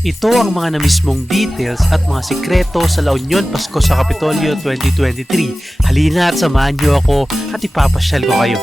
Ito ang mga namismong details at mga sikreto sa La Union Pasko sa Kapitolyo 2023. Halina at samahan niyo ako at ipapasyal ko kayo.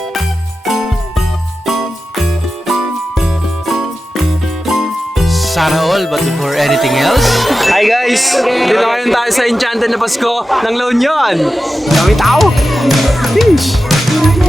Sana all, but before anything else, Hi guys! Dito ngayon tayo sa Enchanted na Pasko ng La Union. Kami tao!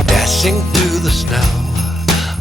Dashing through the snow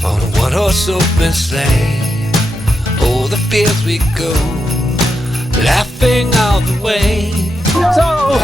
on a one horse open sleigh. Oh, the fields we go, laughing all the way. So,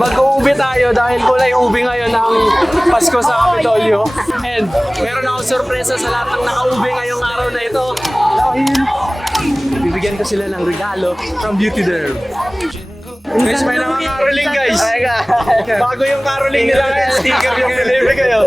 mag-uubi tayo dahil kulay ubi ngayon ang Pasko sa Kapitolyo. And meron akong sorpresa sa lahat ng nakaubi ngayong araw na ito. Dahil bibigyan ko sila ng regalo from Beauty Derm. Guys, may mga caroling guys. Bago yung caroling nila ngayon, sticker yung delivery kayo.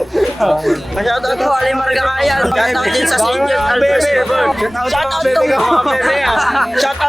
Shoutout po, Aling Margakayan. Shoutout din sa senior. Bebe, Shoutout bebe tong, ka mga bebe ah.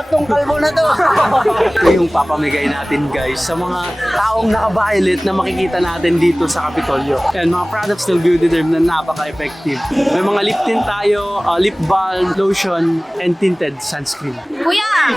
tong kalbo na to. Ito yung papamigay natin guys sa mga taong naka-violet na makikita natin dito sa Kapitolyo. And mga products ng Beauty Derm na napaka-effective. May mga lip tint tayo, uh, lip balm, lotion, and tinted sunscreen. Kuya!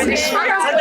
Sanda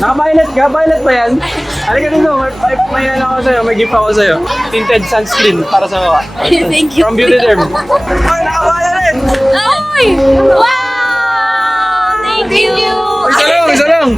Naka-violet ka? Violet ba yan? Halika dito, may, may, may ano ako sa'yo, may gift ako sa'yo. Tinted sunscreen para sa mga. Thank you. From Beauty Derm. Ay, naka-violet. Ay! Wow! Thank you! Isa lang, isa lang!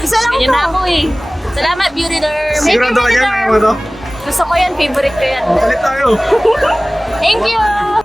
Isa lang Ganyan na ako eh. Salamat, Beauty Derm. Sigurado ka dyan, kaya mo to? Gusto ko yan, favorite ko yan. Palit tayo. Thank you!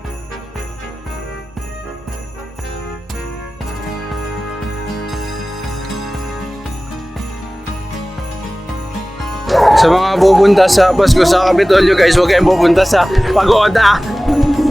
Sa mga pupunta sa Pasko sa Kapitolyo guys, huwag kayong pupunta sa Pagoda.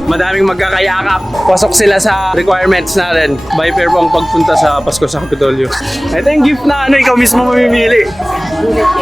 Madaming magkakayakap. Pasok sila sa requirements natin. By fair po ang pagpunta sa Pasko sa Kapitolyo. Ito yung gift na ano, ikaw mismo mamimili.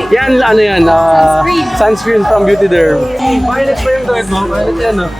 Yan, ano yan, ah, sunscreen from Beauty Derm. Violet pa yung gawin mo? Violet yan, no?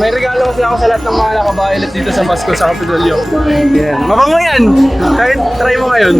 May regalo kasi ako sa lahat ng mga naka-violet dito sa Pasko sa Kapitolyo. Yan. Mabango yan! Kahit try mo ngayon.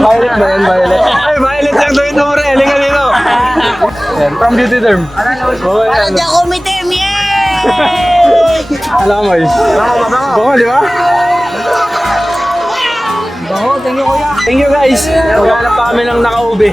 Violet ba yan? Violet? Ay, violet yung gawin mo, Re. Halika dito. Yan, from Beauty Derm. Oo, yan. Nandiyan ko umitim. Yay! Alam mo, eh. Bango, di ba? Thank you kuya. Thank you guys. Maghanap pa kami ng naka-ube.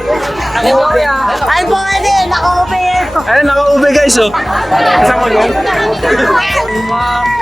Ay po, hindi. Naka-ubi. Ayun, naka-ube guys, oh. Kasama yun?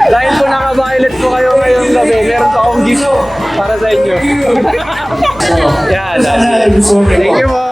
Dahil po naka-violet po kayo ngayong gabi, meron po akong gift para sa inyo. Yan. Thank you po.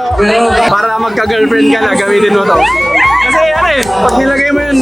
Para magka-girlfriend ka na, gamitin mo to. Kasi ano eh, pag nilagay mo yun,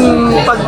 pag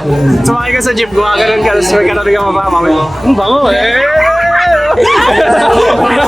sumakay ka sa jeep, gumaganon ka, tapos may ka mapama mo. Ang bango eh!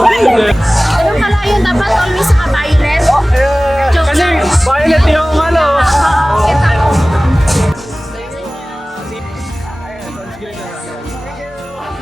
Ganun pala yun, dapat always naka-violet. Eh, Kasi violet yung ano.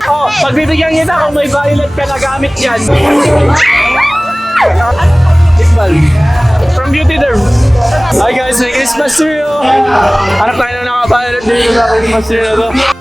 Oh, pagbibigyan kita kung may violet ka na gamit yan. Iqbal. From Beauty Derm. Hi guys, may Christmas tree oh. Hanap tayo na naka-violet dito sa Christmas tree na to.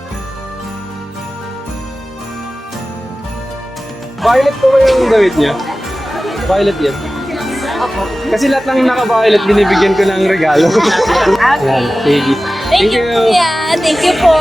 Violet po ba yung gawit niya? Violet yan. Kasi lahat ng naka-violet, binibigyan ko ng regalo. Yan, sige. Thank you, Kuya. Thank you po.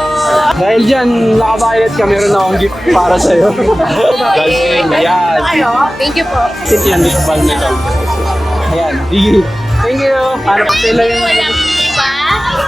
Dahil dyan, naka-violet ka, meron akong gift para sa'yo. Sunscreen, yan. Thank you po. Thank you, Miss Val nito. Ayan, sige. Thank you. Para pa sila yung... Iba.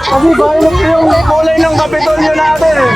Kasi violet yung kulay ng kapitolyo natin eh.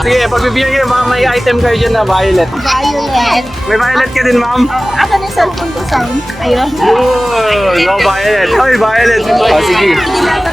Sige, pagbibigyan kayo, ma'am, may item kayo dyan na violet. Violet. May violet ka din, ma'am? Asa na yung cellphone ko, Sam? Ayun. Oh, no violet. Oy, violet. Oh, sige.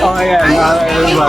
Oh, ayan. Violet ba?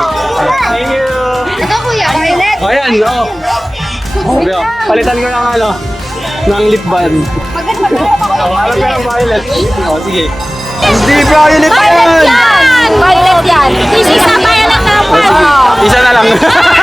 Thank you. Ito, Kuya. Violet. Oh, ayan, oh. Sabi ko, palitan ko ng ano, ng lip balm. Oh, alam ko ng violet. Oh, sige. Hindi violet Violet yan! yan! Violet yan. This is a violet na one. Isa na lang.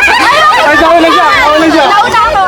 Ay, sabi lang siya. Sabi lang siya. Nauna ako.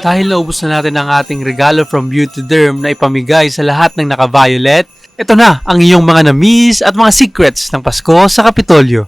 Dahil naubos na natin ang ating regalo from Beauty Derm na ipamigay sa lahat ng naka-violet, ito na ang iyong mga na-miss at mga secrets ng Pasko sa Kapitolyo.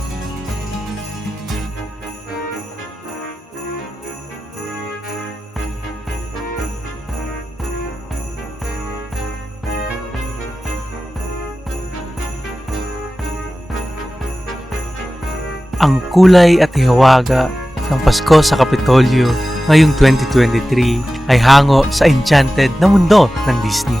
Ang kulay at hiwaga ng Pasko sa Kapitolyo ngayong 2023 ay hango sa enchanted na mundo ng Disney.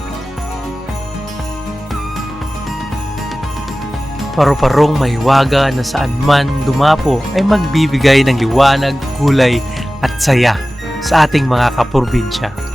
Paru-parong mahiwaga na saan man dumapo ay magbibigay ng liwanag, kulay at saya sa ating mga kaprobinsya.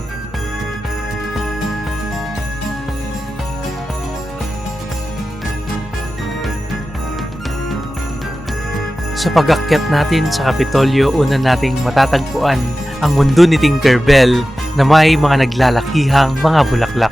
Sa pag-akyat natin sa Kapitolyo, una nating matatagpuan ang mundo ni Tinkerbell na may mga naglalakihang mga bulaklak.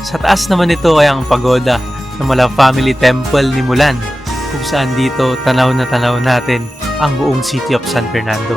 Sa taas naman nito ay ang pagoda ng mala family temple ni Mulan kung saan dito tanaw na tanaw natin ang buong city of San Fernando.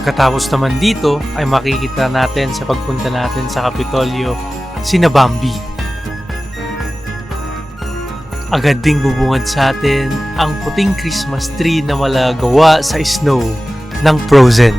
Pagkatapos naman dito ay makikita natin sa pagpunta natin sa Kapitolyo sina Bambi agad ding bubungad sa atin ang puting Christmas tree na malagawa sa snow ng Frozen.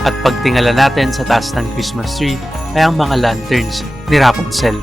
At pagtingala natin sa taas ng Christmas tree ay ang mga lanterns ni Rapunzel.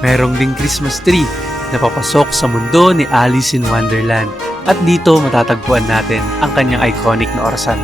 Merong ding Christmas tree na papasok sa mundo ni Alice in Wonderland at dito matatagpuan natin ang kanyang iconic na orasan.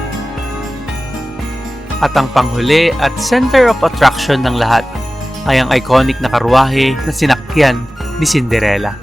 At ang panghuli at center of attraction ng lahat ay ang iconic na karwahe na sinakyan ni Cinderella.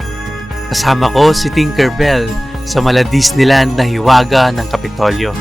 Kasama ko si Tinkerbell sa mala Disneyland na hiwaga ng Kapitolyo.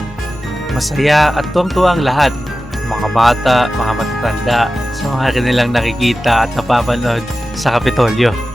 Masaya at tuwang-tuwa ang lahat, mga bata, mga matatanda, sa mga kanilang nakikita at napapanood sa Kapitolyo.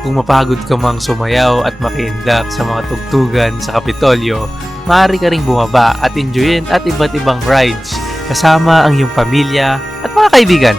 Kung mapagod ka mang sumayaw at makiindak sa mga tugtugan sa Kapitolyo, maaari ka ring bumaba at enjoyin at iba't ibang rides kasama ang iyong pamilya at mga kaibigan.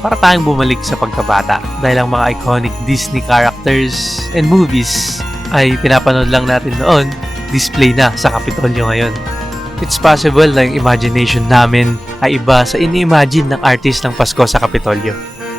Para tayong bumalik sa pagkabata dahil ang mga iconic Disney characters and movies ay pinapanood lang natin noon, display na sa Kapitolyo ngayon. It's possible na yung imagination namin ay iba sa ini-imagine ng artist ng Pasko sa Kapitolyo.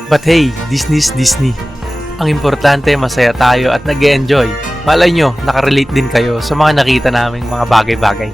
But hey, Disney's Disney. Ang importante, masaya tayo at nag enjoy Malay nyo, nakarelate din kayo sa mga nakita naming mga bagay-bagay.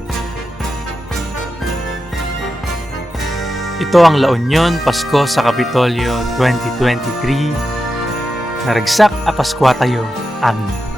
Ito ang La Union Pasko sa Kapitolyo 2023. Naragsak a Paskwa tayo, amin.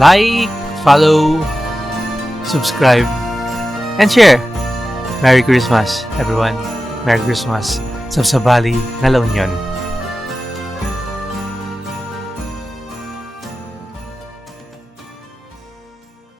Like, follow, subscribe, and share. Merry Christmas, everyone. Merry Christmas sa Sabali na La Union.